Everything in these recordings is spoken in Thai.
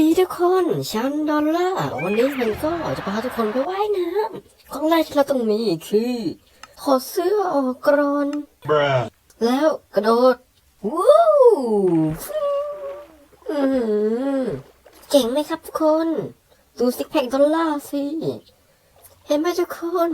ดีทุกคนฉันดอลล่าร์วันนี้มันก็จะพาทุกคนไปว่ายน้ำของแรกที่เราต้องมีคือถอดเสื้อออกก่อน Bruh. แล้วกระโดดวู้อื้อหือเก่งไหมครับทุกคน ดูซิกแพคดอลลาร์สิ เห็นไหมทุกคน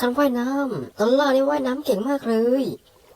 การว่ายน้ำดอลลาร์นี่ว่ายน้ำเก่งมากเลย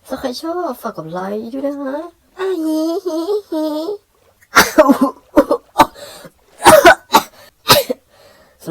ถ้าใครชอบฝากกดไลค์ด้วยนะฮะอ่าฮีฮีฮีสำห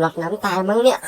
รับน้ำตายมั้งเนี่ย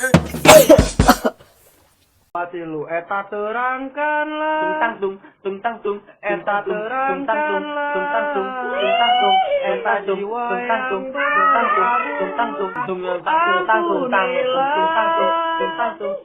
Mati lu eta terangkanlah tung tang tung tung tang tung eta terangkanlah tung tang tung tung tang tung eta tung tung tang tung tung tang tung tung tang tung tung tang tung tang tung tang tung tang tung tung tang tung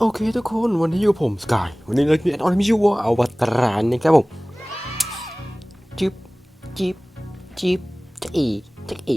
โอเคทุกคนวันนี้อยู่กับผมสกายวันนี้เรามีแอดออนที่มีชื่อว่าอวตารนะครับผมจิ๊บจิ๊บจิ๊บจะเอจะเอ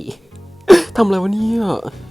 ทำอะไรวะเนี่ย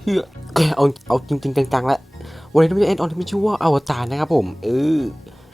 เฮ้ยแกเอาเอาจริงๆจังๆแล้ววันนี้เรามีแอดออนที่มีชื่อว่าอวตารนะครับผมเออ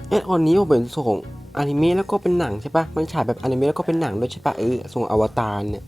แอดออนนี้มันเป็นส่งอนิเมะแล้วก็เป็นหนังใช่ปะมันฉายแบบอนิเมะแล้วก็เป็นหนังด้วยใช่ปะเออส่งอวตารเนี่ย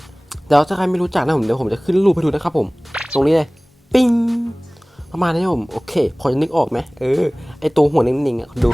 เดี๋ยวถ้าใครไม่รู้จักนะผมเดี๋ยวผมจะขึ้นรูปให้ดูนะครับผม ตรงนี้เลยปิ้งประมาณนี้ครับผมโอเค พอจะนึกออกไหมเออไอตัวหัวนิ่งๆอะดู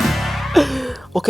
โอเค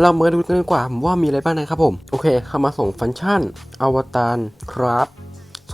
เรามาดูกันดีกว่าผมว่ามีอะไรบ้างนะครับผม โอเคเข้ามาส่งฟังก์ชันอวตารครับ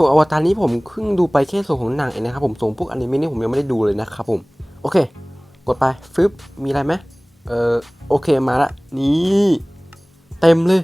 ส่วนอวตารนี้ผมเพิ่งดูไปแค่ส่วนของหนังเองนะครับผมส่งพวกอนิเมะนี่ผมยังไม่ได้ดูเลยนะครับผม โอเค กดไปฟึบมีอะไรไหมเออโอเคมาละนี่เต็มเลย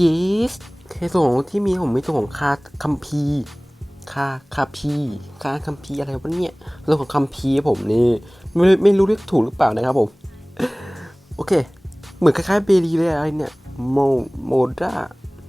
yes โอเคส่วนของที่มีผมมีส่วนของคาคัมภีคาคาพีคาคัมพีอะไรวะเนี่ยเรื่องของคัมพีผมนี่ไม่ไม่รู้เรียกถูกหรือเปล่านะครับผม โอเค เหมือนคล้ายๆเบรีเลยอะไรเนี่ยโมโมดา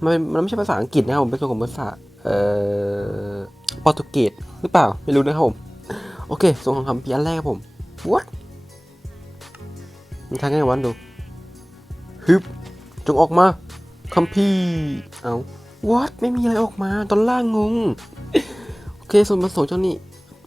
มันมันไม่ใช่ภาษาอังกฤษนะครับผมเป็นส่วนของภาษา เอ่อโปรตุเกสหรือเปล่า ไม่รู้นะครับผม โอเคส่วนของคัมพีร์อันแรกครับผม what มันทางไงวะดูฮึบจงออกมาคัมพีร์เอา what ไม่มีอะไรออกมา ตอนล่างงง โอเคส่วนผสมเจ้านี่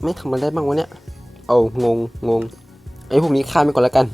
ไม่ทำอะไรได้บ้างวะเนี่ย เอางงงงไอ้พวกนี้ข้ามไปก่อนแล้วกัน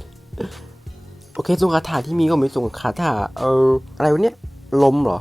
โอเคส่วนคาถาที่มีก็มีส่วนคาถาเอออะไรวะเนี่ยลมเหรอ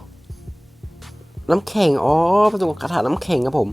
น้ำแข็ง อ๋อผสมกับคาถาน้ำแข็งครับผม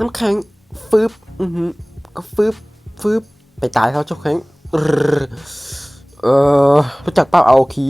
น้ำแข็งฟืบอือหือก็ฟืบฟืบไปตายเขาเจ้าแข็งเออรู้จักเปล่าเอาคี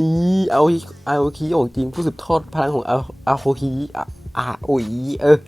นี่เอาเอาคีของจริงผู้สืบทอดพลังของเอาเอาคีอะอะโอ้ยเออ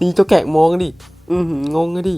นี่เจ้าแกะมองดิ อือหืองงเลยดิ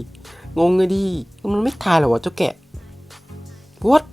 งงเลยดิ มันไม่ทายหรอวะเจ้าแกะ what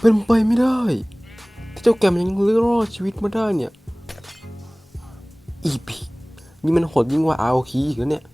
เป็นไปไม่ได้ ที่เจ้าแกะมันยังเลือรอดชีวิตมาได้เนี่ย อีพีนี่มันโหดยิ่งกว่าอาโอคีอีกแล้วเนี่ย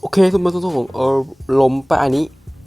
โอเคสมมติส่วนของเออลมไปอันนี้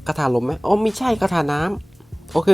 คาถาลมไหมอ๋อไม่ใช่คาถาน้ำโอเค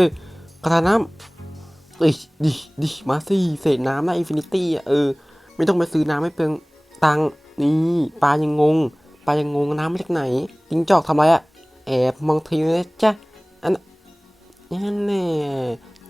คาถาน้ำเอ้ยดิดิมาสิเศษน้ำนะอินฟินิตี้อะเออ ไม่ต้องไปซื้อน้ำไม่เปลืองตังนี่ปลายังงงปลายังงงน้ำมาจากไหนจิงจอกทำอะไรอะแอบมองทีนะจ๊ะอันนั่นแน่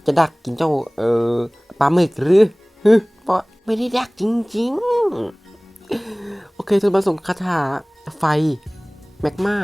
จะดักกินเจ้าเออปลาหมึกหรือฮึ ไม่ได้ดักจริงๆ โอเคเธอมาส่งคาถาไฟ แมกมา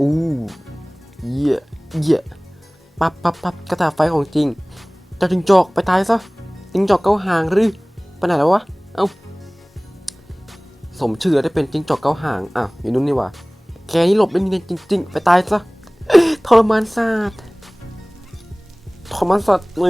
อู้เยี่ยเยี่ยปับปับปับคาถาไฟของจริงเจ้าจิงจอกไปตายซะจิงจอกเก้าหางหรือไปไหนแล้ววะ เอ้า สมชื่อได้เป็นจิงจอกเก้าหาง อะอยู่นู่นนี่ว่าแกนี่หลบไม่มีเงินจริง ๆ ไปตายซะทรมานสัตว์ทรมานสัตว์ใน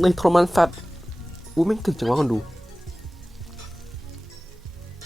ในทรมานสัตว์ อู้ไม่งถึงจังวะคนดู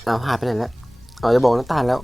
เอาวหายไปไหนแล้วเอาจะบอกน้าตายแล้ว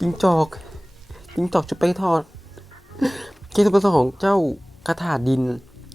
จิงจอกจิงจอกจะไปทอดเคสประสงค์ของเจ้าคาถาดิน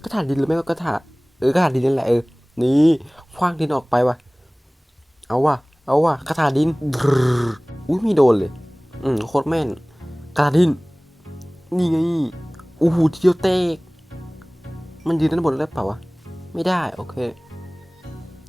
คาถาดินหรือไม่ก็คาถาเออกระถาดินนั่นแหละเออนี่คว้างดินออกไปว่ะเอาว่ะเอาว่ะคาถาดินบรรอุ้ยมีโดนเลย อืมโคตรแม่นคาถาดิน นี่ไงโอ้โหทีเดียวเตกมันยืนด้านบนได้เปล่าวะไม่ได้โอเค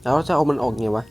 แล้วจะเอามันออกไงวะ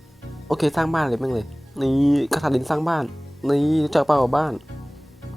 โอเคสร้างบ้านเลยแม่งเลย นี่คาถาดินสร้างบ้าน นี่จักเปล่าบ้าน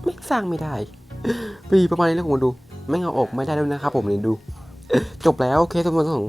ไม่สร้างไม่ได้ปีประมาณนี้แล้วผมดู แม่งเอาออกไม่ได้แล้วนะครับผมเนี่ยดู จบแล้วโอเคสมมติของ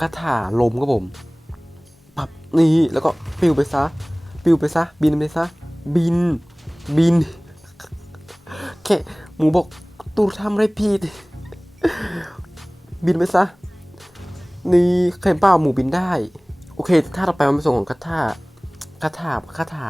กระถาลมครับผมปับนี่แล้วก็ปิวไปซะ ปิวไปซะ บินไปซะ บิน บิน แค่หมูบอกตูทำอะไรผิดบินไปซะ นี่เคยเปล่าหมูบินได้ โอเคถ้าเราไปมันเป็นส่วนของคาถาคาถาคาถา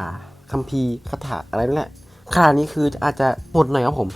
คัมภีร์คาถาอะไรนั่นแหละคาถานี้คืออาจจะหมดหน่อยครับผม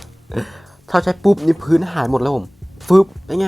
ถ้าใช้ปุ๊บนี่พื้นหายหมดแล้วผมฟึบไอ้ไง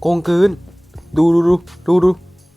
โกงเกิน ดูดูดูดูดู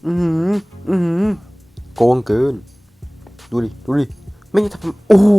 อือหืออือหือโกงเกิน ดูดิดูดิไม่งั้นทำโอ้โห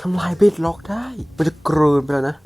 ทำลายเบดล็อกได้ มันจะเกินไปแล้วนะ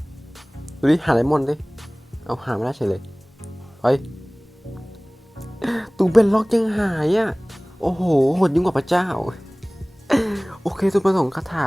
ดูดิหาไดมอนด์ดิ เอาหาไม่ได้เฉยเลย ไป ตูเบดล็อกยังหายอะ โอ้โหโหดยิ่งกว่าพระเจ้า โอเคตัวประสงค์คาถา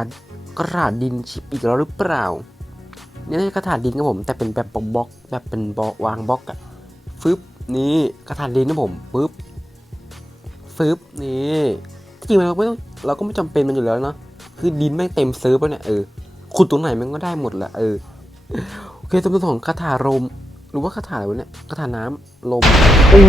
กระดาษดินชิปอีกแล้วหรือเปล่า นี่น่กระถาดินครับผม แต่เป็นแบบบล็อกแบบเป็นบล็อกวางบล็อกอะฟึบนี่กระถางดินนะผมฟึบฟึบนี่จริงๆเราไม่ต้องเราก็ไม่จำเป็นมันอยู่แล้วเนาะคือดินแม่งเต็มเซิร์ฟแล้วเนี่ยเออขุดตรงไหนมันก็ได้หมดแหละเออโอเคตัวของคาถาลมหรือว่าคาถาอะไรวะเนี่ยคาถาน้ำลมอู้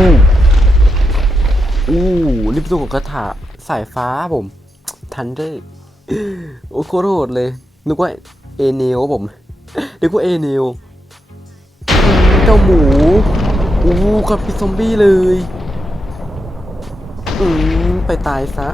อู้นี่ป็นตัวของคาถาสายฟ้าผม ทันเดอร์โอ้โคตรโหดเลย นึกว่าเอเนลผมเรียกว่าเอเนลเจ้าหมูอู้กับพิซซอมบี้เลย อืมไปตายซะ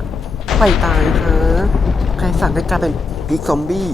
ไปตายซะใครสั่งให้กลายเป็นพิซซอมบี้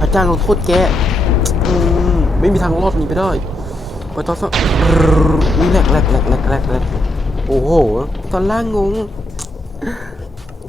พระเจ้าลงโทษแก อืม ไม่มีทางรอดนี้ไปได้ ไปตอซะอุ้ยแหลกแหลกแหลกแหลกแหลกแหลกโอ้โห ตอนล่างงง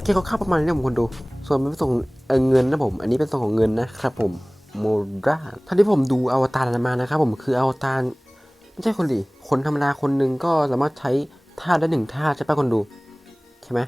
แกเขาเข้าประมาณนี้ผมคนดู ส่วนเป็นส่งเเงินนะผม อันนี้เป็นส่งของเงินนะครับผม โมราท่านที่ผมดูอวตารมานะครับผมคืออวตารไม่ใช่คนดิคนธรรมดาคนหนึ่งก็สามารถใช้ท่าได้หนึ่งท่าใช่ปะคนดู ใช่ไหม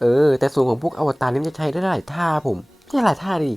เออ แต่ส่วนของพวกอวตารนี่จะใช้ได้หลายท่าผมไม่ใช่หลายท่าดิ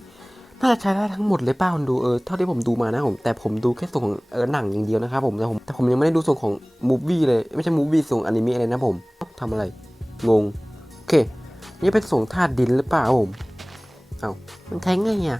น่าจะใช้ได้ทั้งหมดเลยป้าคนดูเออเท่าที่ผมดูมานะผมแต่ผมดูแค่ส่วนของเออหนังอย่างเดียวนะครับผมแต่ผมแต่ผมยังไม่ได้ดูส่วนของมูฟวี่เลยไม่ใช่มูฟวี่ส่วนอนิเมะเลยนะผมทำอะไรงงโอเค นี่เป็นส่งธาตุดินหรือเปล่าผมเอา้ามันใช้ไงอะ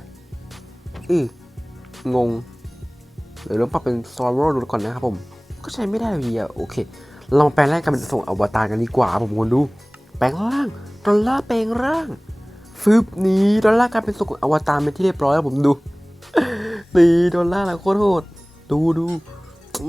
อืองงเดี๋ยวเราปรับเป็นซอร์โรดูก่อนนะครับผม ก็ใช้ไม่ได้อยู่ดีอะโอเคเรามาแปลงร่างกันเป็นส่งอวตารกันดีกว่าผมคนดู แปลงร่างดอลลาแปลงร่าง ฟึบนี้ดอลลาร์กลายเป็นส่งอวตารเป็นที่เรียบร้อยแล้วผมดูนี่ดอลลาร์แล้วโคตรโหดดูดู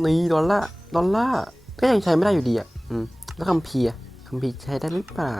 นี่ดอลลาร์ดอลลาร์ก็ยังใช้ไม่ได้อยู่ดีอะอืมแล้วคัมภีร์อะคัมภีร์ใช้ได้หรือเปล่า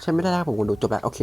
ใช่ไม่ได้แล้วผมคนดูจบแล้วโอเค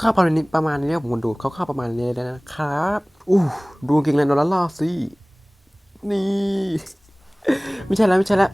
ข้าวประมาณนี้ประมาณนี้ผมคนดูเขาข้าวประมาณนี้เลยนะครับอู้ดูกางเก่งในดอลลาร์สินี่ไม่ใช่แล้วไม่ใช่แล้ว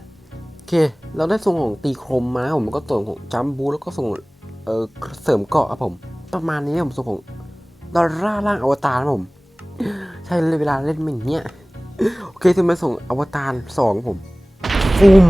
โอเค เราได้ทรงของตีโครมมาผมก็ส่งของจัมบูแล้วก็ส่ง เออเสริมเกาะครับผม ประมาณนี้ผมส่งของดอลลาร์ร่างอวตารครับผม ใช่เลยเวลาเล่นมันอย่างเงี้ยโอเคถึงมาส่งอวตารสองผมฟุ่ม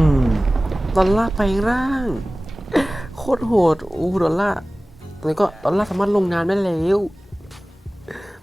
ดอลลาร์ไปร่าง โคตรโหดอู้ดอลลาร์ตอนนี้ก็ดอลลาร์สามารถลงน้ำได้แล้ว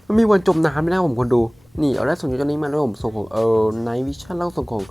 มันมีวันจมน้ำไม่ได้ผมคนดู นี่เอาได้ส่งจากตัวนี้มาแล้วผมส่งของเออไนวิชั่นแล้วส่งของ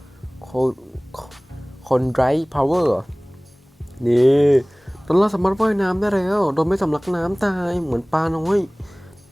โคคอนไรพาวเวอร์นี่ ดอลลาร์สามารถว่ายน้ำได้แล้ว โดยไม่สำลักน้ำตายเหมือนปลาน้อย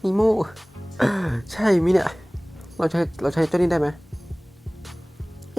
นิโมใช่มิเนี่ย เราใช้เราใช้เจ้านี้ได้ไหม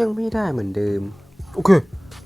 ยังไม่ได้เหมือนเดิม โอเค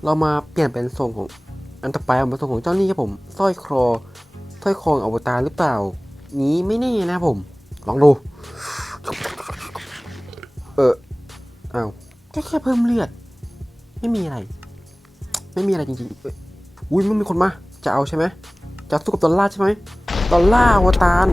เรามาเปลี่ยนเป็นทรงของอันต่อไปเอามาส่งของเจ้านี่ครับผมสร้อยคอสร้อยคอองอวตารหรือเปล่า นี้ไม่แน่นะผม ลองดู เอออ้าวแค่แค่เพิ่มเลือด ไม่มีอะไร ไม่มีอะไรจริงๆอุ้ยมันมีคนมา จะเอาใช่ไหมจะสู้กับดอลล่าใช่ไหมดอลล่าอวตาร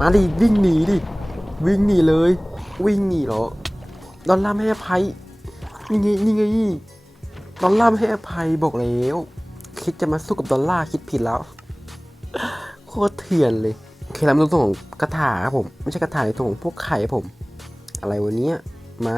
มาดิวิ่งหนีดิวิ่งหนีเลย วิ่งหนีเหรอดอลล่าไม่ให้อภัยนี่ไงนี่ไงดอลล่าไม่ให้อภัยบอกแล้วคิดจะมาสู้กับดอลล่าคิดผิดแล้วโคตรเถื่อนเลยโอเคแล้วมาดูตัวของกระถาครับผมไม่ใช่กระถาในตัวของพวกไข่ผม อะไรวันนี้มา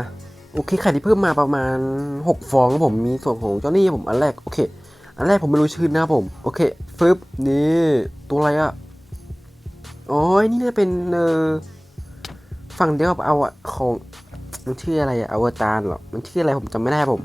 โอเคไข่ที่เพิ่มมาประมาณ 6 ฟองครับผมมีส่วนของเจ้านี่ผมอันแรกโอเค อันแรกผมไม่รู้ชื่อนะผม โอเคฟึบนี่ตัวอะไรอะอ๋อไอ้นี่น่าจะเป็นเออฝั่งเดียวกับเอาอะของมันชื่ออะไรอะอวตารเหรอมันชื่ออะไรผมจำไม่ได้ผม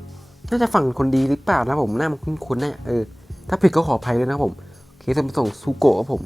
น่าจะฝั่งคนดีหรือเปล่านะผมหน้ามันคุ้นๆนะเออถ้าผิดก็ขออภัยด้วยนะผมโอเคจะมาส่งซูโกะครับผม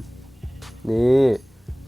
นี่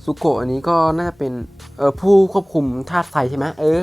ซูโกะอันนี้ก็น่าจะเป็นเออผู้ควบคุมธาตุไฟใช่ไหมเออ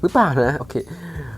หรือเปล่านะโอเค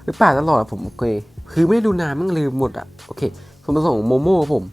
หรือเปล่าตลอดอะผมโอเคคือไม่ได้ดูนานมั่งลืมหมดอะโอเค ส่วนผสมของโมโม่ครับผม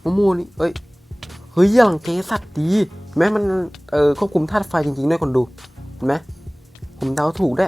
โมโม่นี่เอ้ยเฮ้ยอย่างเกสัตว์ดีเห็นไหมมันเออควบคุมธาตุไฟจริงๆด้วยคนดูเห็นไหมผมเดาถูกได้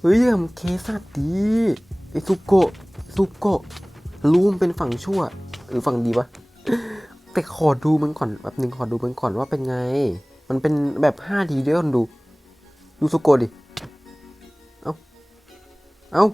เฮ้ยผมเคสัตว์ดีไอซุโกะซุโกะรู้มันเป็นฝั่งชั่ว หรือฝั่งดีวะแต่ขอดูมันก่อนแบบหนึ่งขอดูมันก่อนว่าเป็นไง มันเป็นแบบ 5D ด้วยคนดู ดูซุโกะดิ เอาเอา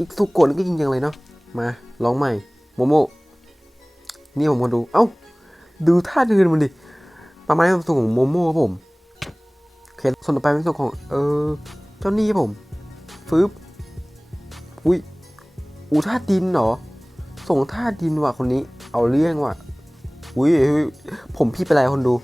อีกซุโกะนี่ก็จริงจังเลยเนาะมาลองใหม่โมโมนี่ผมคนดู เอ้า ดูท่าเดินมันดิ ประมาณนี้ส่วนของโมโม่ครับผมโอเคส่วนต่อไปเป็นส่วนของ เออ เจ้านี่ครับผมฟึบอุ้ยอูท่าดินเหรอ ส่งท่าดินว่ะคนนี้ เอาเรื่องว่ะ อุ้ย ผมพี่เป็นไรคนดู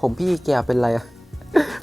ผมพี่แกเป็นไรอะ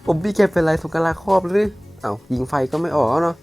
ผมพี่แกเป็นไรสงกรานครอบเลยเอายิงไฟก็ไม่ออกเนาะ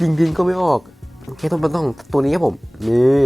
ยิงดินก็ไม่ออก โอเคต้องเป็นต้องตัวนี้ครับผม นี่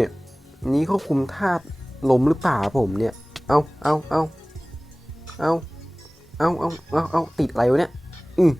นี้ควบคุมธาตุลมหรือเปล่าผมเนี่ย เอาเอาเอาเอาเอาเอาเอาเอาติดอะไรวะเนี่ย อือ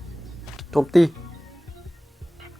โจมตี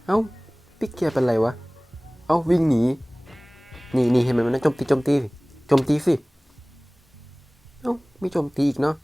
เอาพี่เกียเป็นไรวะ เอาวิ่งหนี นี่นี่เห็นไหมมันะโจมตีโจมตีสิโจมตีสิเอ้าไม่โจมตีอีกเนาะ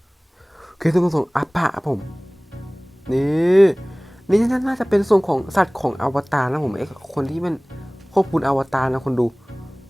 คือต้องส่งอัปปะผม นี่ นี่น่าจะเป็นทรงของสัตว์ของอวตารนะผมไอคนที่มันควบคุมอวตารนะคนดู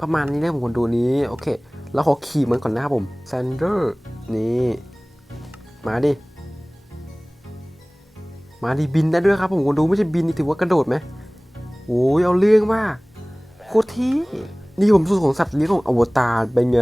ประมาณนี้เลยผมคนดูนี้โอเคแล้วขอขี่มันก่อนนะครับผมแซนเดอร์นี่มาดิมาดิบินได้ด้วยครับผมคนดูไม่ใช่บินนี่ถือว่ากระโดดไหมโอ้ยเอาเรื่องมาโคตรที่นี่ผมสู้ของสัตว์เลี้ยงของอวตารเป็นไง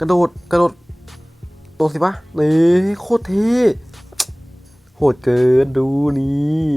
กระโดดกระโดดตัวสิปะนี่โคตรเท่ โหดเกินดูนี่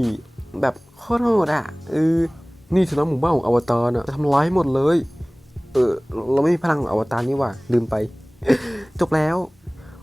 แบบโคตรโหดอะเออนี่ชนะหมู่บ้านของอวตารอะจะทำร้ายหมดเลย เออ เราไม่มีพลังอวตารนี่ว่าลืมไป จบแล้ว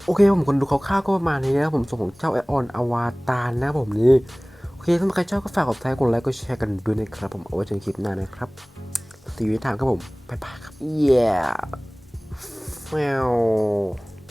โอเคผมคนดูคร่าวก็ประมาณนี้นะครับผมส่วนของเจ้าไอออนอวตารนะผมนี่โอเคถ้าใครชอบก็ฝากกดไลค์กดไลค์กดแชร์กันด้วยนะครับ ผมเอาไว้เจอกันคลิปหน้านะครับสีวิธามครับผมบ๊ายบาครับเย้แมว